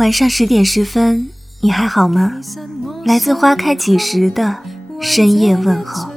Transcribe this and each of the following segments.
晚上十点十分，你还好吗？来自花开几时的深夜问候。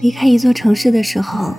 离开一座城市的时候，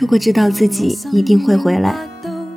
如果知道自己一定会回来，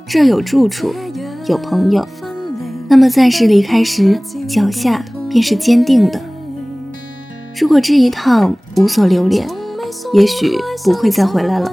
这有住处，有朋友，那么暂时离开时，脚下便是坚定的。如果这一趟无所留恋，也许不会再回来了。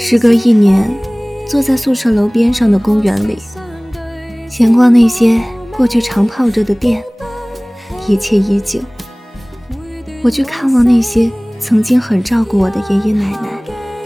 时隔一年。坐在宿舍楼边上的公园里，闲逛那些过去常泡着的店，一切依旧。我去看望那些曾经很照顾我的爷爷奶奶、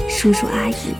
叔叔阿姨，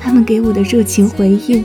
他们给我的热情回应，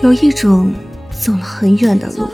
有一种走了很远的路，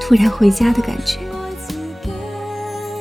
突然回家的感觉。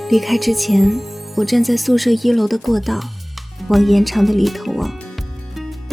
离开之前，我站在宿舍一楼的过道，往延长的里头望。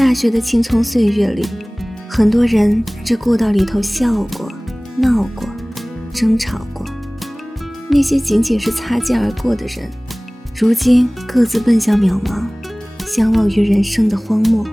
大学的青葱岁月里，很多人这过道里头笑过、闹过、争吵过。那些仅仅是擦肩而过的人，如今各自奔向渺茫，相忘于人生的荒漠。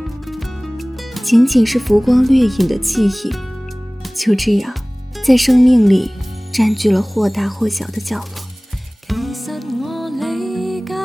仅仅是浮光掠影的记忆，就这样在生命里占据了或大或小的角落。其实我理解，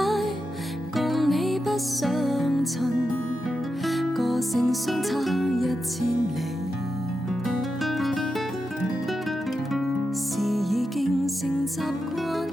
共你不想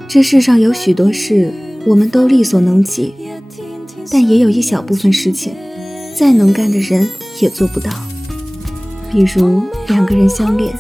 这世上有许多事，我们都力所能及，但也有一小部分事情，再能干的人也做不到。比如两个人相恋，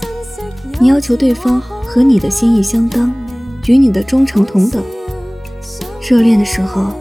你要求对方和你的心意相当，与你的忠诚同等。热恋的时候，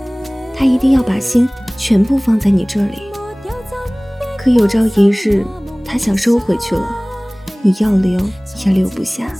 他一定要把心全部放在你这里，可有朝一日，他想收回去了，你要留也留不下。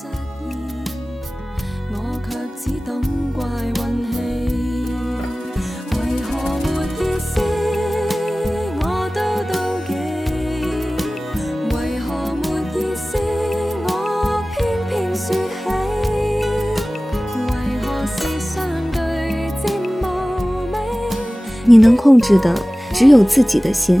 你能控制的只有自己的心，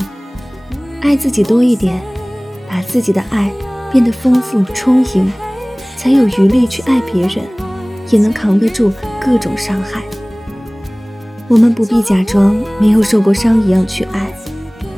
爱自己多一点，把自己的爱变得丰富充盈，才有余力去爱别人，也能扛得住各种伤害。我们不必假装没有受过伤一样去爱，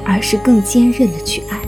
而是更坚韧的去爱。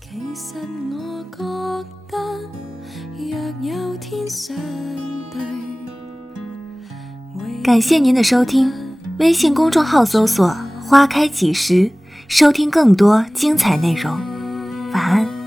其实我觉得，若有天相对。感谢您的收听，微信公众号搜索“花开几时”，收听更多精彩内容。晚安。